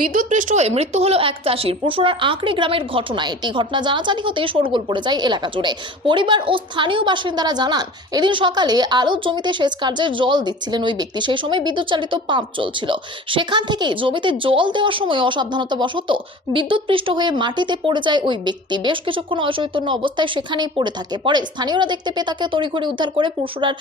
বিদ্যুৎ পৃষ্ঠ হয়ে মৃত্যু হলো এক চাষির। পুরসুরার আঁকড়ি গ্রামের ঘটনা এটি ঘটনা জানাজানি হতে শোরগোল পড়ে যায় এলাকা জুড়ে। পরিবার ও স্থানীয় বাসিন্দারা জানান, এদিন সকালে আলুর জমিতে সেচ কার্যে জল দিচ্ছিলেন ওই ব্যক্তি। সেই সময় বিদ্যুৎ চালিত পাম্প চলছিল। সেখান থেকে জমিতে জল দেওয়ার সময় অসাবধানতা বশত বিদ্যুৎ পৃষ্ঠ হয়ে মাটিতে পড়ে যায় ওই ব্যক্তি। বেশ কিছুক্ষণ অচৈতন্য অবস্থায় সেখানেই পড়ে থাকে। পরে স্থানীয়রা দেখতে পেয়ে তাকে তড়িঘড়ি উদ্ধার করে পুরসুরার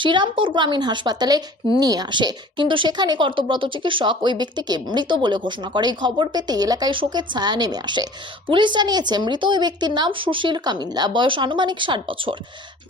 শ্রীরামপুর গ্রামীণ হাসপাতালে নিয়ে আসে। কিন্তু সেখানে কর্তব্যরত চিকিৎসক ওই ব্যক্তিকে মৃত বলে ঘোষণা করে। এই খবর পেতে এলাকায় শোকের ছায়া নেমে আসে। পুলিশ জানিয়েছে, মৃত ওই ব্যক্তির নাম সুশীল কামিল্লা, বয়স আনুমানিক ষাট বছর।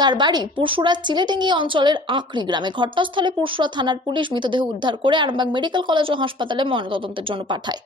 তার বাড়ি পুরসুরার চিলেটেঙ্গি অঞ্চলের আঁকড়ি গ্রামে। ঘটনাস্থলে পুরসুরা থানার পুলিশ মৃতদেহ উদ্ধার করে আরামবাগ মেডিকেল কলেজ ও হাসপাতালে ময়নাতদন্তের জন্য পাঠায়।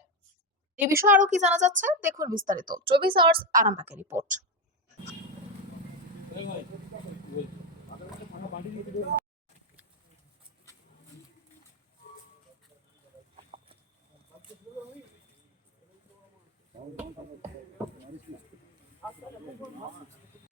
এ বিষয়ে আরও কি জানা যাচ্ছে? দেখুন বিস্তারিত। চব্বিশ আওয়ার্স আরামবাগের রিপোর্ট।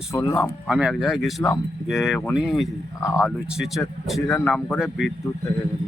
শুনলাম আমি এক জায়গায় গেছিলাম যে উনি আলু ছিচে ছিঁড়ার নাম করে বিদ্যুৎ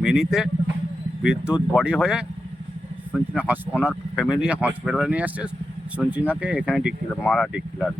মিনিতে বিদ্যুৎ বডি হয়ে শুনছি না ওনার ফ্যামিলি হসপিটালে নিয়ে আসছে শুনছি নাকি এখানে ডিক্কিল মারা ডিক্কিলার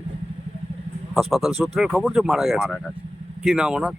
হাসপাতাল সূত্রের খবর যে মারা গেছে। মারা গেছে। কি নাম ওনার?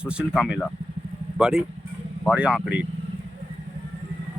সুশীল কামিলা। বাড়ি? বাড়ি আঁকড়ি।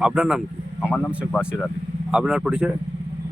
আপনার নাম কি? আমার নাম শেখ বাসির আলী। আপনার পরিচয়?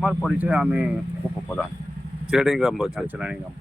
আমার পরিচয় আমি উপপ্রধান। সিলেটিং গ্রাম বলছেন চ্যান্সেলারি গ্রাম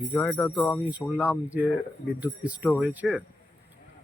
বিজয়টা তো আমি শুনলাম যে বিদ্যুৎ পৃষ্ঠ হয়েছে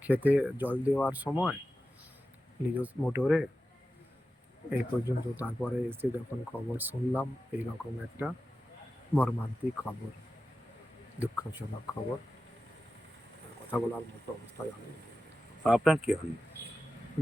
খেতে জল দেওয়ার সময় নিজ মোটরে এই পর্যন্ত তারপরে এসে যখন খবর শুনলাম এইরকম একটা মর্মান্তিক খবর দুঃখজনক খবর কথা বলার মতো অবস্থায় আমি। আপনার কি হন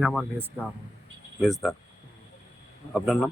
আমার মেজদা হন। মেজদা। আপনার নাম?